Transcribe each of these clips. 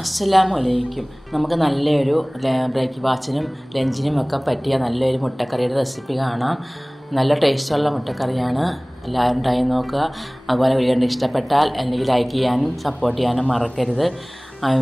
അസ്സലാമു അലൈക്കും നമുക്ക് നല്ലൊരു ബ്രേക്ക്ഫാസ്റ്റിനും ലഞ്ചിനും ഒക്കെ പറ്റിയ നല്ലൊരു മുട്ടക്കറിയുടെ റെസിപ്പി കാണാം. നല്ല ടേസ്റ്റുള്ള മുട്ടക്കറിയാണ്. എല്ലാവരും ട്രൈ നോക്കുക. അതുപോലെ വീഡിയോ ഇഷ്ടപ്പെട്ടാൽ അല്ലെങ്കിൽ ലൈക്ക് ചെയ്യാനും സപ്പോർട്ട് ചെയ്യാനും മറക്കരുത്.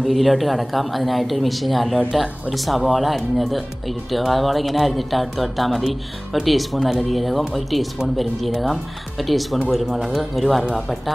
വീഡിയോയിലോട്ട് കിടക്കാം. അതിനായിട്ട് ഒരു മിഷീൻ ജാറിലോട്ട് ഒരു സവാള അരിഞ്ഞത് ഇരുട്ട് സവാള ഇങ്ങനെ അരിഞ്ഞിട്ട് അടുത്ത് കൊടുത്താൽ മതി. ഒരു ടീസ്പൂൺ നല്ല ജീരകം ഒരു ടീസ്പൂൺ പെരുംജീരകം ഒരു ടീസ്പൂൺ കുരുമുളക് ഒരു വറുവാപ്പട്ട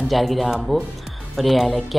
അഞ്ചാറ് ഗ്രാമ്പു ഒരു ഏലക്ക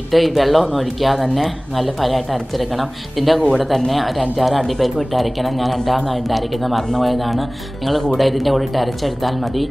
ഇട്ട് ഈ വെള്ളമൊന്നും ഒഴിക്കാതെ തന്നെ നല്ല ഫലമായിട്ട് അരച്ചെടുക്കണം. ഇതിന്റെ കൂടെ തന്നെ ഒരു അഞ്ചാറ് അണ്ടിപ്പരിപ്പ് ഇട്ട് അരയ്ക്കണം. ഞാൻ രണ്ടാമതായിട്ട് അരയ്ക്കുന്നത് മറന്നുപോയതാണ്. നിങ്ങൾ കൂടെ ഇതിന്റെ കൂടെ ഇട്ട് അരച്ചെടുത്താൽ മതി.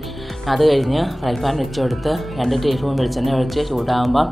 അത് കഴിഞ്ഞ് ഫ്രൈ പാൻ വെച്ച് കൊടുത്ത് രണ്ട് ടീസ്പൂൺ വെളിച്ചെണ്ണ ഒഴിച്ച് ചൂടാകുമ്പം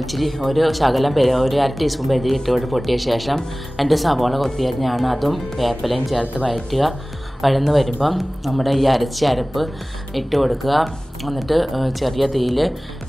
ഇച്ചിരി ഒരു ശകലം പെരു ഒരു അര ടീസ്പൂൺ പെരി ഇട്ടുകൊണ്ട് പൊട്ടിയ ശേഷം രണ്ട് സവോള കൊത്തിയരിഞ്ഞാണ് അതും വേപ്പിലയും ചേർത്ത് വഴറ്റുക. വഴന്ന് വരുമ്പം നമ്മുടെ ഈ അരച്ച അരപ്പ് ഇട്ട് കൊടുക്കുക. എന്നിട്ട് ചെറിയ തീയിൽ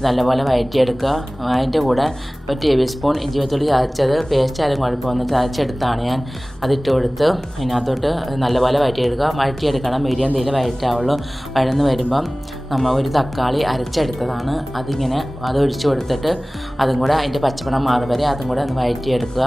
നല്ലപോലെ വഴറ്റിയെടുക്കുക അതിന്റെ കൂടെ ഒരു ടേബിൾ സ്പൂൺ ഇഞ്ചി വെളുത്തുള്ളി ചതച്ചത് പേസ്റ്റ് ആയാലും കുഴപ്പമൊന്നും ചതച്ചെടുത്താണ് ഞാൻ അതിട്ട് കൊടുത്ത് അതിനകത്തോട്ട് നല്ലപോലെ വഴറ്റിയെടുക്കുക വഴറ്റിയെടുക്കണം മീഡിയം തീയിൽ വഴറ്റാവുള്ളൂ വഴന്ന് വരുമ്പം നമ്മൾ ഒരു തക്കാളി അരച്ചെടുത്തതാണ്. അതിങ്ങനെ അത് ഒഴിച്ചു കൊടുത്തിട്ട് അതും കൂടെ അതിന്റെ പച്ചപ്പണം മാറും വരെ അതും കൂടെ ഒന്ന് വഴറ്റിയെടുക്കുക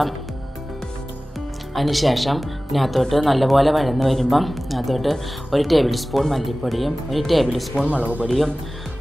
അതിനുശേഷം ഇതിനകത്തോട്ട് നല്ലപോലെ വഴന്ന് വരുമ്പം അതിനകത്തോട്ട് ഒരു ടേബിൾ സ്പൂൺ മല്ലിപ്പൊടിയും ഒരു ടേബിൾ സ്പൂൺ മുളക് പൊടിയും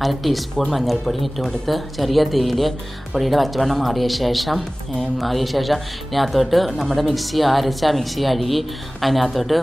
അര ടീസ്പൂൺ മഞ്ഞൾപ്പൊടിയും ഇട്ട് കൊടുത്ത് ചെറിയ തീയിൽ പൊടിയുടെ പച്ചവെണ്ണം മാറിയ ശേഷം മാറിയ ശേഷം ഇതിനകത്തോട്ട് നമ്മുടെ മിക്സി അരച്ച മിക്സി കഴുകി അതിനകത്തോട്ട്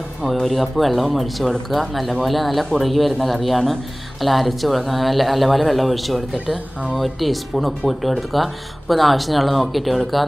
ഒരു കപ്പ് വെള്ളവും ഒഴിച്ച് കൊടുക്കുക. നല്ലപോലെ നല്ല കുറുകി വരുന്ന കറിയാണ് നല്ല അരച്ച് നല്ല നല്ലപോലെ വെള്ളം ഒഴിച്ച് കൊടുത്തിട്ട് ഒരു ടീസ്പൂൺ ഉപ്പ് ഇട്ട് കൊടുക്കുക. ഉപ്പ് ആവശ്യത്തിനുള്ള നോക്കിയിട്ട് കൊടുക്കുക.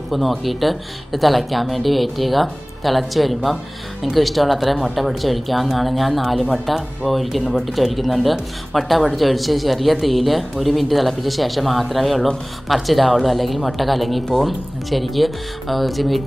ഉപ്പ് നോക്കിയിട്ട് ഇത് തിളയ്ക്കാൻ വേണ്ടി വെയിറ്റ് ചെയ്യുക. തിളച്ച് വരുമ്പം നിങ്ങൾക്ക് ഇഷ്ടമുള്ള അത്രയും മുട്ട പൊടിച്ചൊഴിക്കാവുന്നതാണ് ഞാൻ നാല് മുട്ട ഒഴിക്കുന്ന പൊട്ടിച്ചൊഴിക്കുന്നുണ്ട്. മുട്ട പൊടിച്ച് പൊടിച്ചൊഴിച്ച് ചെറിയ തീയിൽ ഒരു മിനിറ്റ് തിളപ്പിച്ച ശേഷം മാത്രമേ ഉള്ളൂ. മറിച്ചിടാവുള്ളൂ. അല്ലെങ്കിൽ മുട്ട കലങ്ങിപ്പോവും. ശരിക്ക്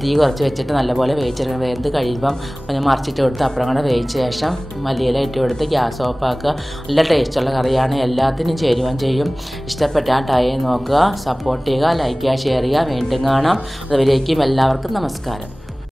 തീ കുറച്ച് വെച്ചിട്ട് നല്ലപോലെ വേവിച്ചെടുക്കണം. വെന്ത് കഴിയുമ്പം ഞാൻ മറിച്ചിട്ട് കൊടുത്ത് അപ്പുറം കൂടെ വേവിച്ച ശേഷം മല്ലിയില ഇട്ട് കൊടുത്ത് ഗ്യാസ് ഓഫാക്കുക നല്ല ടേസ്റ്റുള്ള കറിയാണ്. എല്ലാത്തിനും ചേരുവാൻ ചെയ്യും. ഇഷ്ടപ്പെട്ടാൽ ചെയ്ത് നോക്കുക. സപ്പോർട്ട് ചെയ്യുക ലൈക്ക് ചെയ്യുക ഷെയർ ചെയ്യുക. വീണ്ടും കാണാം. അതുവരേക്കും എല്ലാവർക്കും നമസ്കാരം.